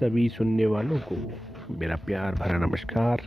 सभी सुनने वालों को मेरा प्यार भरा नमस्कार।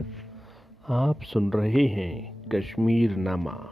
आप सुन रहे हैं कश्मीर नामा।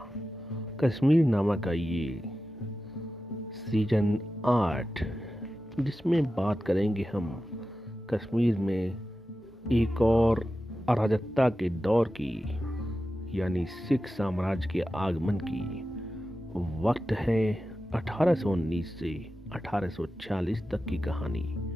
कश्मीर नामा का ये सीज़न आठ, जिसमें बात करेंगे हम कश्मीर में एक और अराजकता के दौर की, यानी सिख साम्राज्य के आगमन की। वक्त है 1819 से 1840 तक की कहानी।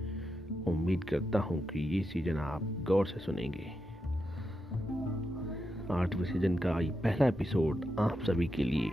उम्मीद करता हूँ कि ये सीज़न आप गौर से सुनेंगे। आठवें सीज़न का ये पहला एपिसोड आप सभी के लिए।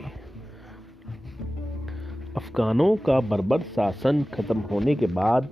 अफगानों का बर्बर शासन खत्म होने के बाद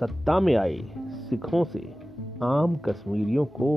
सत्ता में आए सिखों से आम कश्मीरियों को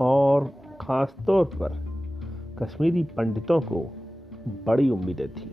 और ख़ास तौर पर कश्मीरी पंडितों को बड़ी उम्मीदें थी।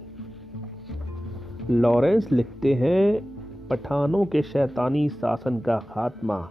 लॉरेंस लिखते हैं पठानों के शैतानी शासन का खात्मा,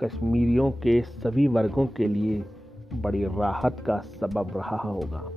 कश्मीरियों के सभी वर्गों के लिए बड़ी राहत का सबब रहा होगा।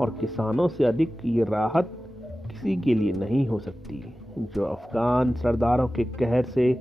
और किसानों से अधिक ये राहत किसी के लिए नहीं हो सकती, जो अफगान सरदारों के कहर से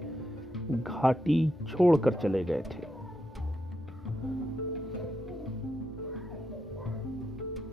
घाटी छोड़कर चले गए थे।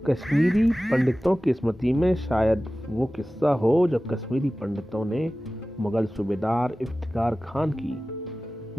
कश्मीरी पंडितों की स्मृति में शायद वो किस्सा हो, जब कश्मीरी पंडितों ने मुगल सूबेदार इफ्तार खान की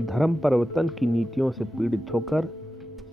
धर्म परिवर्तन की नीतियों से पीड़ित होकर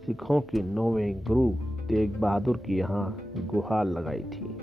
सिखों के नौवें गुरु तेग बहादुर की यहाँ गुहार लगाई थी।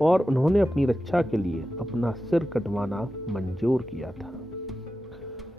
और उन्होंने अपनी रक्षा के लिए अपना सिर कटवाना मंजूर किया था।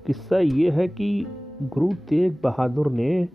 किस्सा ये है कि गुरु तेग बहादुर ने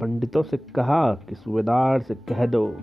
पंडितों से कहा कि सूबेदार से कह दो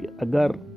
कि अगर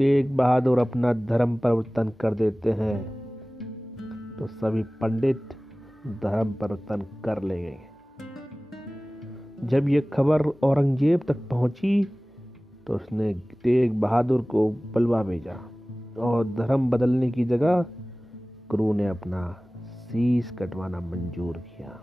तेग बहादुर अपना धर्म परिवर्तन कर देते हैं। तो सभी पंडित धर्म परिवर्तन कर लेंगे। जब ये खबर औरंगज़ेब तक पहुँची तो उसने तेग बहादुर को बलवा भेजा और धर्म बदलने की जगह गुरु ने अपना शीश कटवाना मंजूर किया।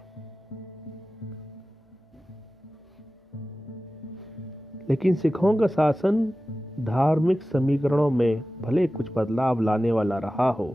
लेकिन सिखों का शासन धार्मिक समीकरणों में भले कुछ बदलाव लाने वाला रहा हो,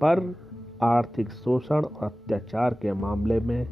पर आर्थिक शोषण और अत्याचार के मामले में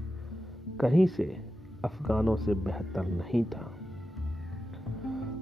कहीं से अफगानों से बेहतर नहीं था।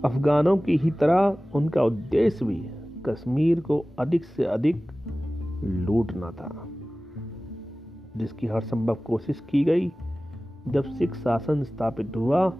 अफगानों की ही तरह उनका उद्देश्य भी कश्मीर को अधिक से अधिक लूटना था, जिसकी हर संभव कोशिश की गई जब सिख शासन स्थापित हुआ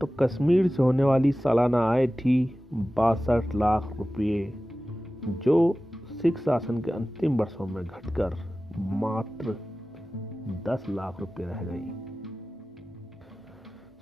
तो कश्मीर से होने वाली सालाना आय थी बासठ लाख रुपये, जो सिख शासन के अंतिम वर्षों में घटकर मात्र दस लाख रुपये रह गई।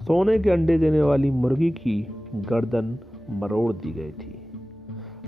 सोने के अंडे देने वाली मुर्गी की गर्दन मरोड़ दी गई थी।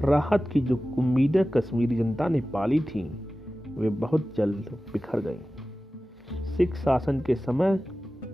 राहत की जो उम्मीदें कश्मीरी जनता ने पाली थीं, वे बहुत जल्द बिखर गईं। सिख शासन के समय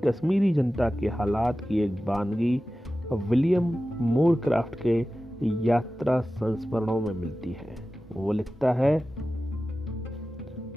कश्मीरी जनता के हालात की एक बानगी विलियम मोरक्राफ्ट के यात्रा संस्मरणों में मिलती है। वो लिखता है,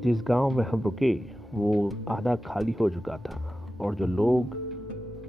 जिस गाँव में हम रुके, वो आधा खाली हो चुका था और जो लोग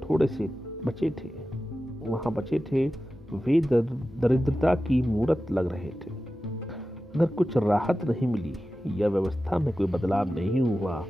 थोड़े से बचे थे, वहाँ बचे थे, वे दरिद्रता की मूर्त लग रहे थे। अगर कुछ राहत नहीं मिली या व्यवस्था में कोई बदलाव नहीं हुआ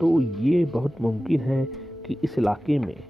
तो ये बहुत मुमकिन है कि इस इलाके में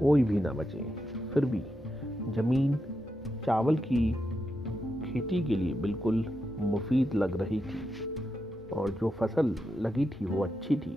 कोई भी ना बचे। फिर भी ज़मीन चावल की खेती के लिए बिल्कुल मुफीद लग रही थी और जो फ़सल लगी थी वो अच्छी थी।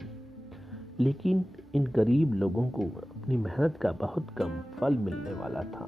लेकिन इन गरीब लोगों को अपनी मेहनत का बहुत कम फल मिलने वाला था,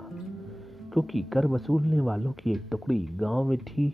क्योंकि कर वसूलने वालों की एक टुकड़ी गाँव में थी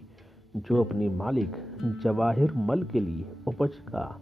जो अपने मालिक जवाहिर मल के लिए उपज का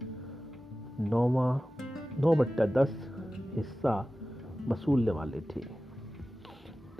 नौवा नौ बट्टा दस हिस्सा वसूलने वाले थे।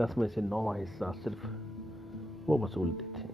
दस में से नौवा हिस्सा सिर्फ़ वो वसूलते थे।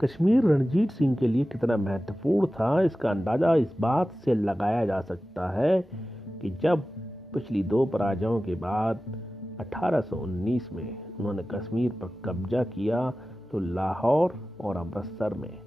कश्मीर रणजीत सिंह के लिए कितना महत्वपूर्ण था, इसका अंदाज़ा इस बात से लगाया जा सकता है कि जब पिछली दो पराजयों के बाद 1819 में उन्होंने कश्मीर पर कब्जा किया तो लाहौर और अमृतसर में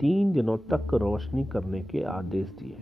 तीन दिनों तक रोशनी करने के आदेश दिए।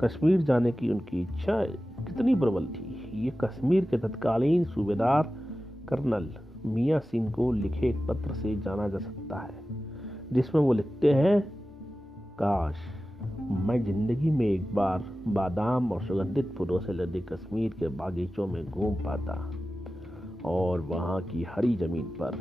कश्मीर जाने की उनकी इच्छा कितनी प्रबल थी। ये कश्मीर के तत्कालीन सूबेदार कर्नल मियाँ सिंह को लिखे एक पत्र से जाना जा सकता है, जिसमें वो लिखते हैं, काश मैं ज़िंदगी में एक बार बादाम और सुगंधित फूलों से लदे कश्मीर के बागीचों में घूम पाता और वहाँ की हरी ज़मीन पर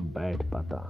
बैठ पाता।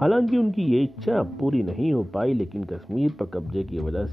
हालाँकि उनकी ये इच्छा पूरी नहीं हो पाई, लेकिन कश्मीर पर कब्जे की वजह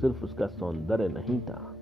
सिर्फ़ उसका सौंदर्य नहीं था।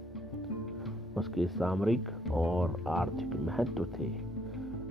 उसके सामरिक और आर्थिक महत्व थे।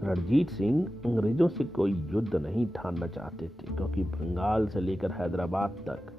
रणजीत सिंह अंग्रेज़ों से कोई युद्ध नहीं ठानना चाहते थे, क्योंकि बंगाल से लेकर हैदराबाद तक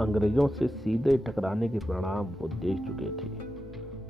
अंग्रेज़ों से सीधे टकराने के परिणाम वो देख चुके थे।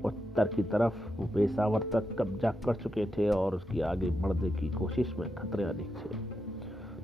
उत्तर की तरफ़ वो पेशावर तक कब्जा कर चुके थे और उसकी आगे बढ़ने की कोशिश में खतरे अधिक थे।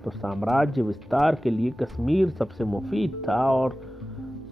तो साम्राज्य विस्तार के लिए कश्मीर सबसे मुफीद था और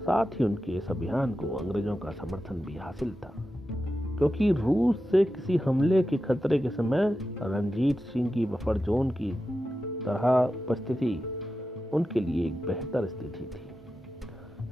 साथ ही उनके इस अभियान को अंग्रेज़ों का समर्थन भी हासिल था। क्योंकि रूस से किसी हमले के खतरे के समय रंजीत सिंह की बफर जोन की तरह उपस्थिति उनके लिए एक बेहतर स्थिति थी।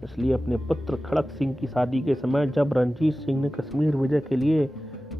इसलिए अपने पुत्र खड़क सिंह की शादी के समय जब रंजीत सिंह ने कश्मीर विजय के लिए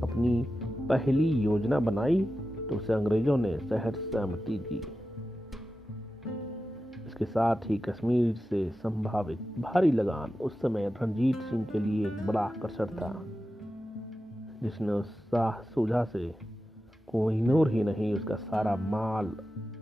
अपनी पहली योजना बनाई तो उसे अंग्रेज़ों ने सहज सहमति दी। इसके साथ ही कश्मीर से संभावित भारी लगान उस समय रणजीत सिंह के लिए एक बड़ा आकर्षण था, जिसने उस सूझा से कोहिनूर ही नहीं उसका सारा माल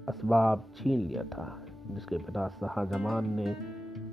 असबाब छीन लिया था, जिसके पिता शाहजमान ने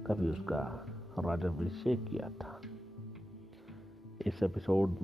कभी उसका राजाभिषेक किया था। इस एपिसोड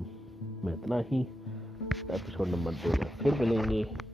में इतना ही। एपिसोड नंबर दो में फिर मिलेंगे।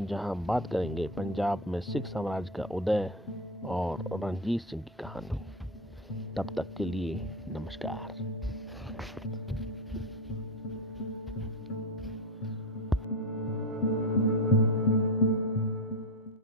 जहाँ बात करेंगे पंजाब में सिख साम्राज्य का उदय और रणजीत सिंह की कहानी। तब तक के लिए नमस्कार।